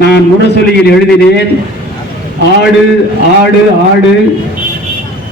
நான் முரசொலியில் எழுதினேன். ஆடு ஆடு ஆடு.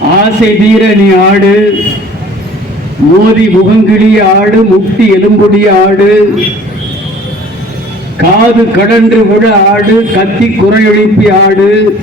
ஆசை தீர நீ ஆடு. மோதி முகங்கிழி ஆடு முட்டி எலும்புடி ஆடு. காது கடன்று விழ ஆடு கத்தி குறையொழிப்பி ஆடு.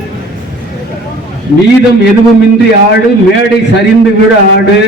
மீதம் எதுவுமின்றி ஆடு மேடை சரிந்து விழ ஆடு.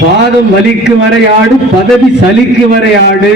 பாதம் வலிக்கு வரை ஆடு பதவி சலிக்கு வரை ஆடு.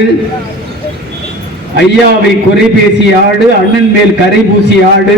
ஐயாவை குறை பேசி ஆடு அண்ணன் மேல் கரை பூசி ஆடு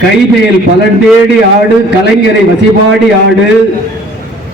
கைமேல் பலன் தேடி ஆடு கலைஞரை வசிபாடி ஆடு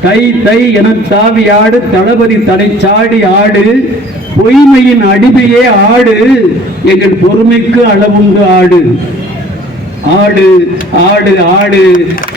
தை தை என தாவி ஆடு தளபதி தலை சாடி ஆடு பொய்மையின் அடிமையே ஆடு எங்கள் பொறுமைக்கு அளவுண்டு ஆடு. ஆடு ஆடு ஆடு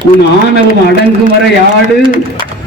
உன் ஆணவம் அடங்கும் வரை ஆடு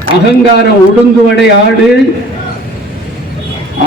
அகங்காரம் ஒடுங்குவடை ஆடு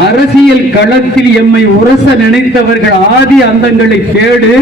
அரசியல் களத்தில் எம்மை உரச நினைத்தவர்கள் ஆதி அந்தங்களை தேடு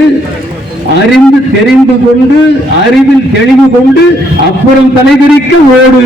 அறிந்து தெரிந்து கொண்டு அறிவில் தெளிவு கொண்டு அப்புறம் தலைவிரிக்க ஓடு.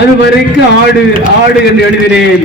அதுவரைக்கு ஆடு ஆடு என்று எழுதினேன்.